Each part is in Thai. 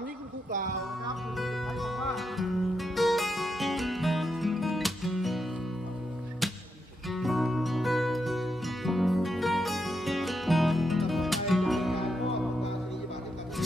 ำที่คุณครูกล่าวนะครับคือใช้คำว่า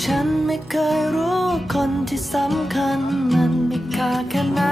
ฉันไม่เคยรู้คนที่สำคัญมันมีค่าแค่ไหน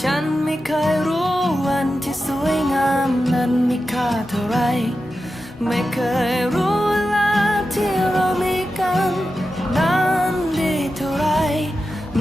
ฉันไม่เคยรู้วันที่สวยงามนั้นมีค่าเท่าไร ไม่เคยรู้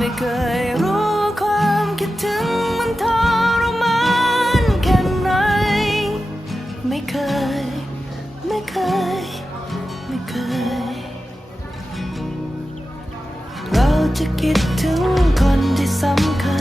ไม่เคยรู้ความคิดถึงมันทรมานแค่ไหน ไม่เคย ไม่เคย ไม่เคย เราจะคิดถึงคนที่สำคัญ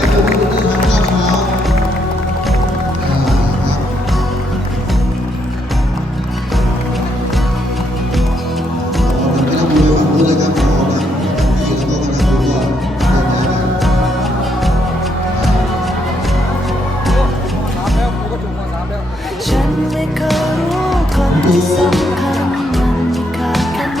สำคัญมันมีค่าแค่ไหน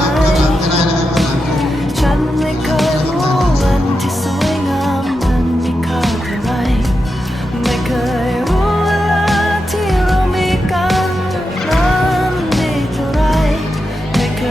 ฉันไม่เคยรู้วันที่สวยงามมันมีค่าเท่าไรไม่เคยรู้เวลาที่เรามีกันนั้นดีเท่าไรไม่เค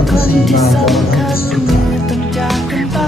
ถึงคนที่สำคัญเมื่อต้องจากกันไป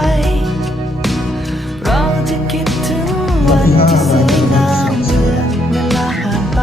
เราจะคิดถึงวันที่สวยงามเมื่อเวลาผ่านไป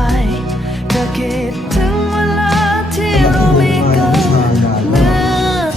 จะคิดถึงเวลาที่เรามีกันเมื่อ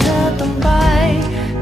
เธอต้องไป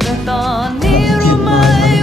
แต่ตอนนี้รู้ไหม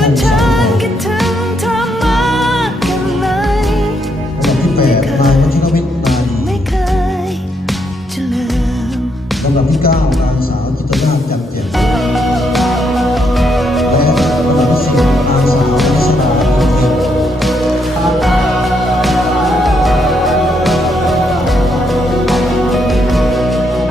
ว่าฉันคิดถึงเธอมากแค่ไหนลำดับที่แปดนายวัชิรวิทย์นา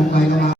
今回の